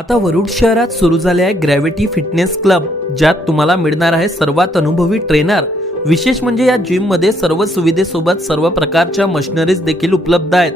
आता वरुड शहरात सुरू झाले आहे ग्रॅव्हिटी फिटनेस क्लब ज्यात तुम्हाला मिळणार आहे सर्वात अनुभवी ट्रेनर विशेष म्हणजे या जिममध्ये सर्व सुविधेसोबत सर्व प्रकारच्या मशिनरीज देखील उपलब्ध आहेत.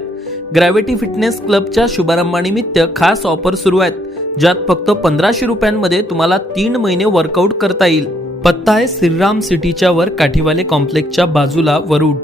ग्रॅव्हिटी फिटनेस क्लबच्या शुभारंभानिमित्त खास ऑफर सुरू आहेत ज्यात फक्त पंधराशे रुपयांमध्ये तुम्हाला तीन महिने वर्कआउट करता येईल. पत्ता आहे श्रीराम सिटीच्या वर काठीवाले कॉम्प्लेक्सच्या बाजूला वरुड.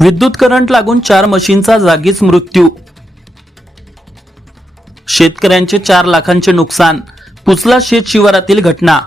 विद्युत करंट लागून चार मशीनचा जागीच मृत्यू. शेतकऱ्यांचे चार लाखांचे नुकसान पुसला शेत शिवारातील घटना.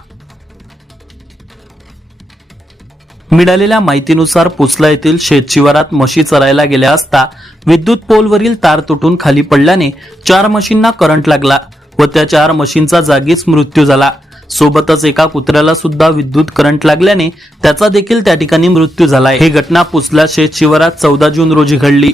मिळालेल्या माहितीनुसार पुसला येथील शेतशिवारात म्हशी चरायला गेल्या असता विद्युत पोलवरील तार तुटून खाली पडल्याने चार मशीनना करंट लागला व त्या चार मशीनचा जागीच मृत्यू झाला. सोबतच एका कुत्र्याला सुद्धा विद्युत करंट लागल्याने त्याचा देखील त्या ठिकाणी मृत्यू झाला ही घटना पुसला शेत शिवारात चौदा जून रोजी घडली.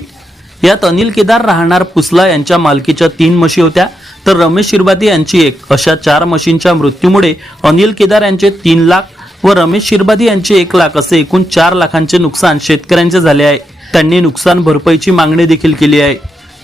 यात अनिल केदार राहणार पुसला यांच्या मालकीच्या तीन म्हशी होत्या. तर रमेश शिरबाती यांची एक. अशा चार म्हशींच्या मृत्यूमुळे अनिल केदार यांचे तीन लाख व रमेश शिरबाती यांचे एक लाख असे एकूण चार लाखांचे नुकसान शेतकऱ्यांचे झाले आहे. त्यांनी नुकसान भरपाईची मागणी देखील केली आहे.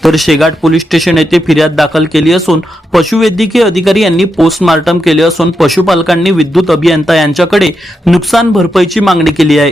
तर शेगाट पोलीस स्टेशन येथे फिर्याद दाखल केली असून पशुवैद्यकीय अधिकारी यांनी पोस्टमार्टम केले असून पशुपालकांनी विद्युत अभियंता यांच्याकडे नुकसान भरपाईची मागणी केली आहे.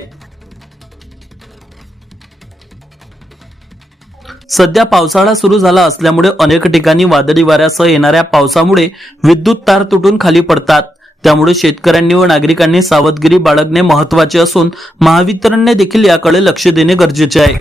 सध्या पावसाळा सुरू झाला असल्यामुळे अनेक ठिकाणी वादळी वाऱ्यासह येणाऱ्या पावसामुळे विद्युत तार तुटून खाली पडतात. त्यामुळे शेतकऱ्यांनी व नागरिकांनी सावधगिरी बाळगणे महत्त्वाचे असून महावितरणने देखील याकडे लक्ष देणे गरजेचे आहे.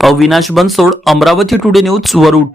Avinash Bansod Amravati today news Warud.